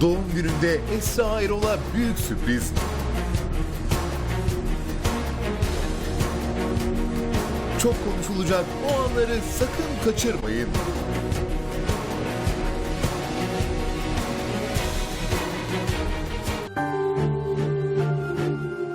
Doğum gününde Esra Erol'a büyük sürpriz. Çok konuşulacak o anları sakın kaçırmayın.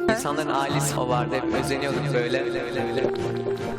İnsanların ailesi vardı. Hep özeniyorduk böyle.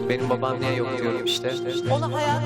Benim babam niye yok diyorum işte. Ona hayat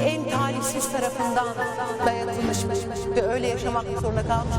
en talihsiz tarafından dayatılmış ve öyle yaşamak zorunda kalmış.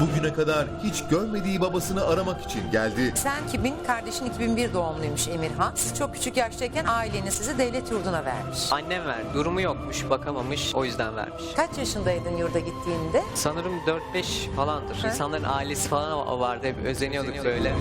Bugüne kadar hiç görmediği babasını aramak için geldi. Sen kimin? Kardeşin 2001 doğumluymuş Emirhan. Siz çok küçük yaştayken aileniz sizi devlet yurduna vermiş. Annem verdi. Durumu yokmuş, bakamamış. O yüzden vermiş. Kaç yaşındaydın yurda gittiğinde? Sanırım 4-5 falandır. İnsanların ailesi falan vardı. Hep özeniyorduk böyle.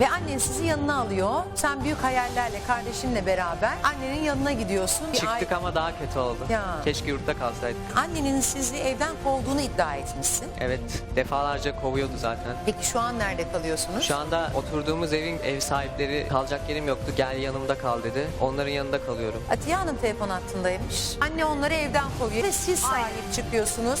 Ve annen sizi yanına alıyor. Sen büyük hayallerle kardeşinle beraber annenin yanına gidiyorsun. Bir Çıktık aile- ama daha kötü oldu. Ya. Keşke yurtta kalsaydık. Annenin sizi evden kovduğunu iddia etmişsin. Evet, defalarca kovuyordu zaten. Peki şu an nerede kalıyorsunuz? Şu anda oturduğumuz evin ev sahipleri kalacak yerim yoktu. Gel yanımda kal dedi. Onların yanında kalıyorum. Atiye Hanım telefon hattındaymış. Anne onları evden kovuyor ve siz sahip çıkıyorsunuz.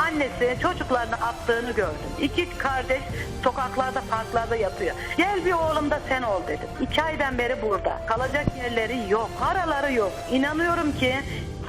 Annesi çocuklarını attığını gördüm. İki kardeş sokaklarda, parklarda yatıyor. Gel bir oğlum da sen ol dedim. İki aydan beri burada. Kalacak yerleri yok, paraları yok. İnanıyorum ki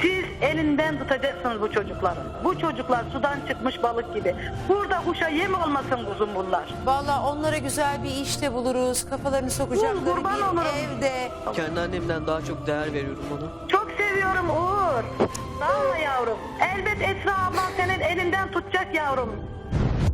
siz elinden tutacaksınız bu çocukların. Bu çocuklar sudan çıkmış balık gibi. Burada kuşa yem olmasın kuzum bunlar. Vallahi onlara güzel bir işte buluruz. Kafalarını sokacakları kurban bir olurum. evde. Kendi annemden daha çok değer veriyorum ona. Çok seviyorum Uğur. Sağ ol yavrum. Elbet Esra ablan senin elinden tutacak yavrum.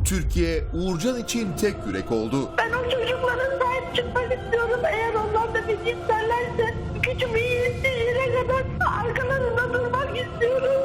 Türkiye Uğurcan için tek yürek oldu. Ben o çocuklara sahip çıkmak istiyorum. Eğer onlar da bir isterlerse gücümü yettiğine kadar arkalarında durmak istiyorum.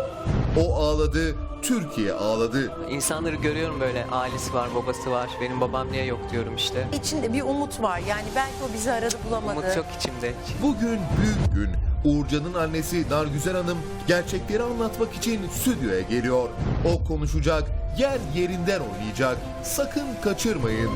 O ağladı, Türkiye ağladı. İnsanları görüyorum böyle ailesi var, babası var. Benim babam niye yok diyorum işte. İçinde bir umut var. Yani belki o bizi aradı bulamadı. Umut çok içimde. Bugün büyük gün. Uğurcan'ın annesi Nargüzel Hanım gerçekleri anlatmak için stüdyoya geliyor. O konuşacak, yer yerinden oynayacak. Sakın kaçırmayın.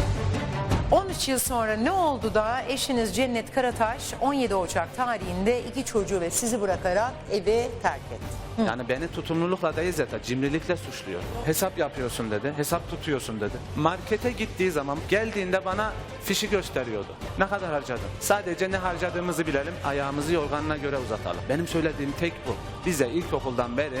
13 yıl sonra ne oldu da eşiniz Cennet Karataş 17 Ocak tarihinde iki çocuğu ve sizi bırakarak evi terk etti? Yani beni tutumlulukla değil zaten cimrilikle suçluyor. Hesap yapıyorsun dedi, hesap tutuyorsun dedi. Markete gittiği zaman geldiğinde bana fişi gösteriyordu. Ne kadar harcadın? Sadece ne harcadığımızı bilelim, ayağımızı yorganına göre uzatalım. Benim söylediğim tek bu. Bize ilkokuldan beri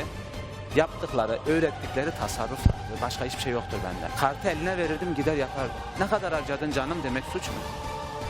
yaptıkları, öğrettikleri tasarruflardı. Başka hiçbir şey yoktur bende. Kartı eline verirdim gider yapardım. Ne kadar harcadın canım demek suç mu?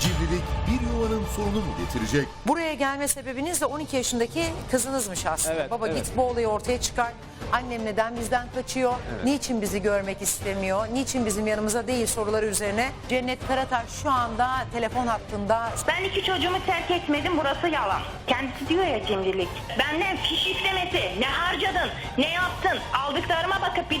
Cimrilik bir yuvanın sonunu mu getirecek? Buraya gelme sebebiniz de 12 yaşındaki kızınızmış aslında. Evet, Baba evet. git bu olayı ortaya çıkar. Annem neden bizden kaçıyor? Niçin bizi görmek istemiyor? Niçin bizim yanımıza değil soruları üzerine Cennet Karataş şu anda telefon hattında. Ben iki çocuğumu terk etmedim burası yalan. Kendisi diyor ya cimrilik. Benden fiş istemesi, ne harcadın, ne yaptın, aldıklarıma bakıp bir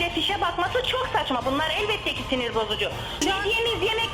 de fişe bakması çok saçma. Bunlar elbette ki sinir bozucu. Yediğimiz yemekten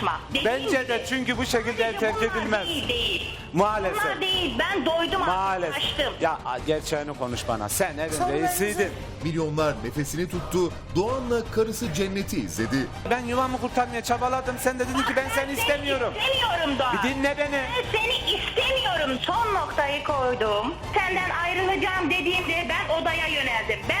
saçma. Değil Bence de mi? çünkü bu şekilde terk Bunlar edilmez. Değil değil. Maalesef. Bunlar değil. Ben doydum artık Maalesef. açtım. Ya gerçeğini konuş bana. Sen evin reisiydin. Milyonlar nefesini tuttu, Doğan'la karısı Cennet'i izledi. Ben yuvamı kurtarmaya çabaladım. Sen de dedin ki ben seni istemiyorum. İstemiyorum Doğan. Bir dinle beni. Ben seni istemiyorum. Son noktayı koydum. Senden ayrılacağım dediğimde ben odaya yöneldim. Ben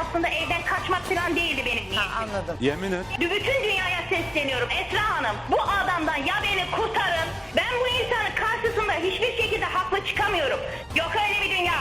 aslında evden kaçmak falan değildi benim niyetim. Ha, anladım. Yemin et. Bütün dünyaya sesleniyorum Esra Hanım. Bu adamdan ya beni kurtarın. Ben bu insanın karşısında hiçbir şekilde haklı çıkamıyorum. Yok öyle bir dünya.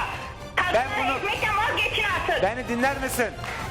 Ben Kadınları bunu- ekmekten vazgeçin artık. Beni dinler misin?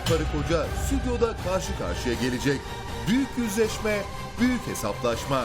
Karı koca stüdyoda karşı karşıya gelecek. Büyük yüzleşme, büyük hesaplaşma.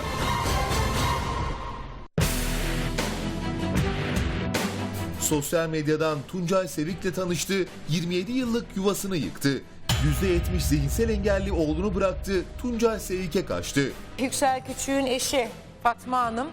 Sosyal medyadan Tuncay Sevik'le tanıştı, 27 yıllık yuvasını yıktı. %70 zihinsel engelli oğlunu bıraktı, Tuncay Sevik'e kaçtı. Yüksel Küçük'ün eşi Fatma Hanım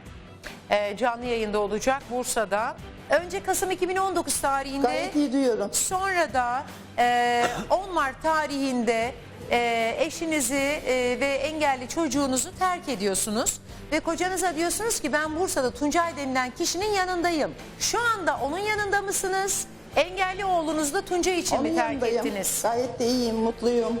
e, canlı yayında olacak Bursa'da. Önce Kasım 2019 tarihinde Gayet iyi duyuyorum. sonra da e, 10 Mart tarihinde e, eşinizi e, ve engelli çocuğunuzu terk ediyorsunuz. Ve kocanıza diyorsunuz ki ben Bursa'da Tuncay denilen kişinin yanındayım. Şu anda onun yanında mısınız? Engelli oğlunuzla Tuncay için Onun mi terk yanındayım. ettiniz? Gayet de iyiyim, mutluyum.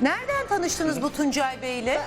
Nereden tanıştınız bu Tuncay Bey'le?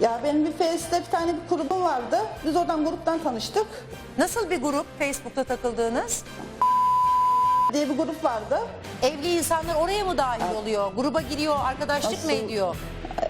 Ya benim bir Face'te bir tane bir grubum vardı. Biz oradan gruptan tanıştık. Nasıl bir grup Facebook'ta takıldığınız? diye bir grup vardı. Evli insanlar oraya mı dahil oluyor? Gruba giriyor, arkadaşlık mı Nasıl? ediyor?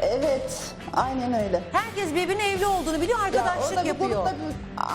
Evet, aynen öyle. Herkes birbirinin evli olduğunu biliyor, Ya arkadaşlık orada bir yapıyor. grupta bir...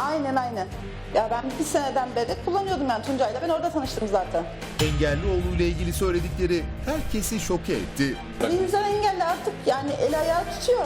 Aynen aynen. Ya ben bir seneden beri kullanıyordum yani Tuncay'la. Ben orada tanıştım zaten. Engelli oğluyla ilgili söyledikleri herkesi şoke etti. Bir insan engelli artık yani el ayağı tutuyor.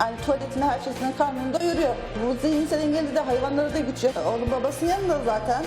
Yani tuvaletini her şeyini karnında yürüyor. Bu zihinsel engelli de hayvanları da güçüyor. Oğlum babasının yanında zaten.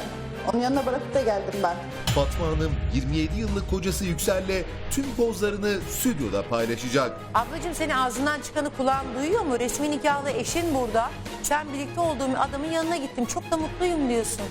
Onun yanına bırakıp da geldim ben. Fatma Hanım 27 yıllık kocası Yüksel'le tüm pozlarını stüdyoda paylaşacak. Ablacığım senin ağzından çıkanı kulağın duyuyor mu? Resmi nikahlı eşin burada. Sen birlikte olduğum adamın yanına gittim. Çok da mutluyum diyorsun.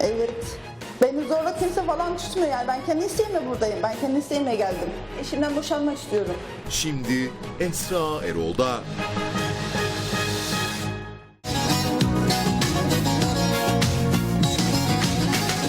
Evet. Beni zorla kimse falan tutmuyor yani. Ben kendi isteğimle buradayım. Ben kendi isteğimle geldim. Eşimden boşanmak istiyorum. Şimdi Esra Erol'da.